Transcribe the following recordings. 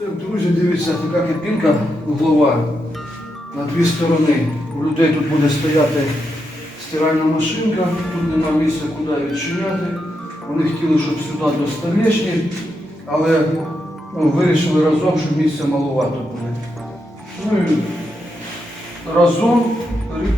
Друзі, дивіться, така кабінка углова на дві сторони. У людей тут буде стояти стиральна машинка, тут нема місця, куди відчиняти. Вони хотіли, щоб сюди до столешні, але ну, вирішили разом, що місця маловато буде. Ну і разом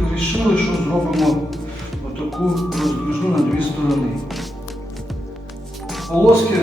вирішили, що зробимо отаку роздвижну на дві сторони. Полоски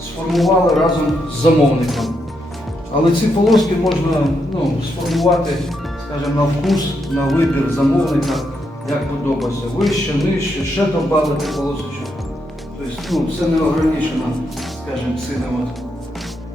сформували разом з замовником. Але ці полоски можна ну, сформувати, скажімо, на вкус, на вибір замовника, як подобається. Вище, нижче, ще додати полосочок. Тобто ну, це не ограничено, скажімо, цими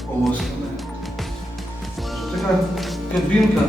полосками. Така кабінка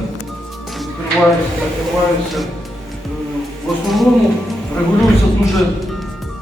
відкривається, закривається. В основному регулюється дуже,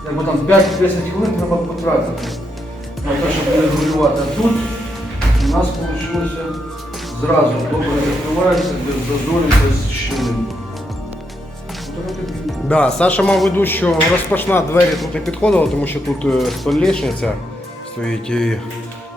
якби там 5-10 хвилин треба потратити на те, щоб регулювати. Тут у нас вийшло зразу добре відкривається, без зазорів, без щілин. Да, Саша мав в виду, що розпашна двері тут не підходила, тому що тут е, столешниця стоїть. І...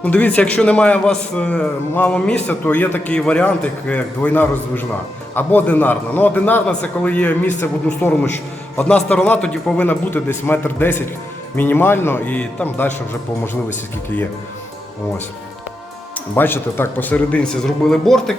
Ну, дивіться, якщо немає у вас е, мало місця, то є такий варіант, як двойна роздвижна. Або одинарна. Ну, одинарна це коли є місце в одну сторону. Одна сторона тоді повинна бути десь метр десять мінімально, і там далі вже по можливості скільки є. Ось. Бачите, так посерединці зробили бортик.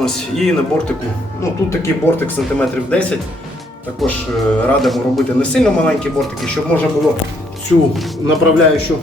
Ось, і на бортику, ну тут такий бортик сантиметрів 10. Також е, радимо робити не сильно маленькі бортики, щоб можна було цю направляючу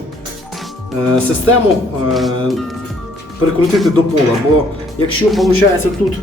е, систему е, прикрутити до пола. Бо якщо виходить тут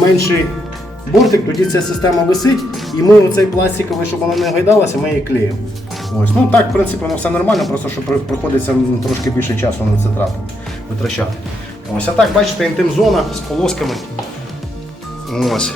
менший бортик, тоді ця система висить, і ми оцей пластиковий, щоб вона не гайдалася, ми її клеїмо. Ось. Ну так, в принципі, воно все нормально, просто що приходиться трошки більше часу на це трати, витрачати. Ось, а так, бачите, інтим-зона з полосками. Ось.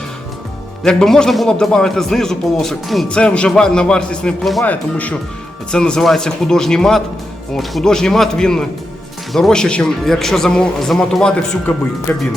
Якби можна було б додати знизу полосок, ну, це вже на вартість не впливає, тому що це називається художній мат. От, художній мат він дорожче, ніж якщо заматувати всю каби- кабіну.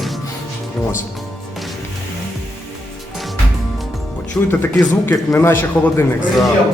Ось. Чуєте такий звук, як не наче холодильник. За...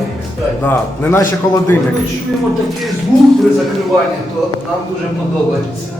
Да, не наче холодильник. Коли ми чуємо такий звук при закриванні, то нам дуже подобається.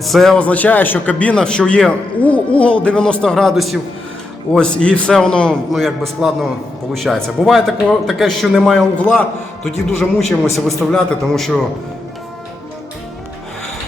Це означає, що кабіна, що є угол 90 градусів, ось, і все воно ну, якби складно виходить. Буває тако, таке, що немає угла, тоді дуже мучаємося виставляти, тому що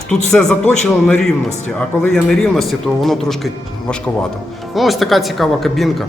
тут все заточено на рівності, а коли є нерівності, то воно трошки важковато. Ну, ось така цікава кабінка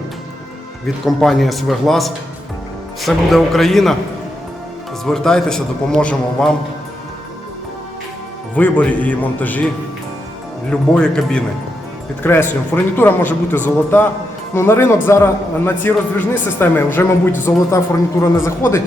від компанії СВ Глас. Все буде Україна. Звертайтеся, допоможемо вам в виборі і монтажі любої кабіни. Підкреслюємо, фурнітура може бути золота. Ну, на ринок зараз на ці роздвіжні системи вже, мабуть, золота фурнітура не заходить.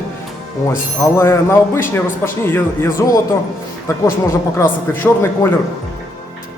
Ось. Але на обичній розпашній є, є золото. Також можна покрасити в чорний колір.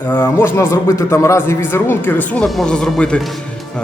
Е, можна зробити там різні візерунки, рисунок можна зробити.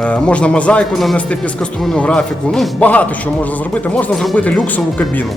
Е, можна мозаїку нанести піскоструйну графіку. Ну, багато що можна зробити. Можна зробити люксову кабіну.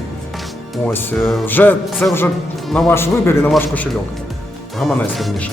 Ось, е, вже, це вже на ваш вибір і на ваш кошельок. Гаманець верніше.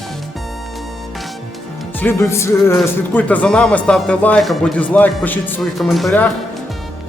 Е, слідкуйте за нами, ставте лайк або дізлайк, пишіть в своїх коментарях,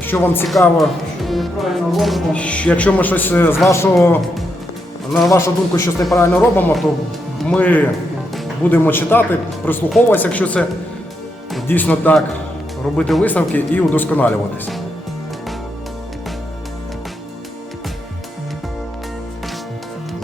що вам цікаво. Якщо ми щось з вашого, на вашу думку, щось неправильно робимо, то ми будемо читати, прислуховуватися, якщо це дійсно так, робити висновки і удосконалюватися.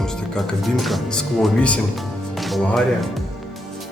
Ось така кабінка, скло 8, Болгарія.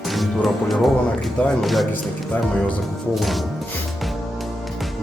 Фурнітура полірована, Китай, ну якісний Китай, ми його закуповуємо.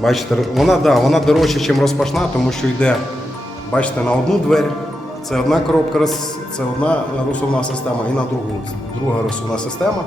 Бачите, вона, да, вона дорожча, ніж розпашна, тому що йде, бачите, на одну двері. Це одна коробка, це одна розсувна система і на другу друга розсувна система.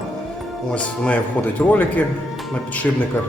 Ось в неї входять ролики на підшипниках,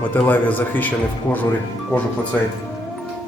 металеві захищені в кожурі, кожух оцей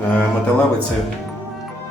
е, металевий це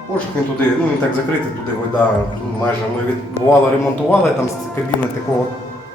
кожух він туди, ну він так закритий, туди гойда майже ми від, бувало ремонтували там кабіни такого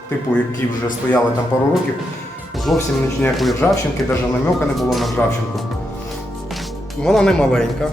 типу, які вже стояли там пару років. Зовсім ніякої ржавчинки, навіть намека не було на ржавчинку. Вона не маленька.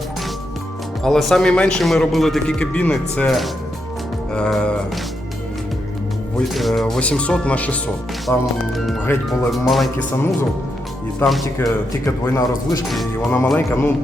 Але самі менші ми робили такі кабіни, це е, 800 на 600. Там геть були маленький санузел, і там тільки, тільки двойна роздвижка, і вона маленька. Ну,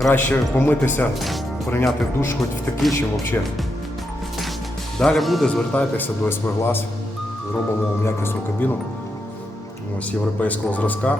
краще помитися, прийняти душ хоч в такий чи взагалі. Далі буде, звертайтеся до СВ Глас, зробимо вам якісну кабіну ось європейського зразка.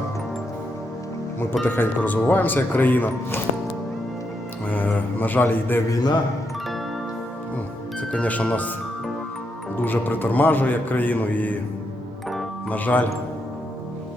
Ми потихеньку розвиваємося як країна. Е, на жаль, йде війна. Ну, Це, звісно, нас дуже притормажує країну і, на жаль,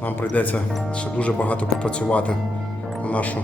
нам прийдеться ще дуже багато попрацювати на нашу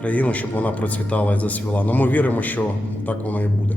країну, щоб вона процвітала і засвіла. Але ми віримо, що так воно і буде.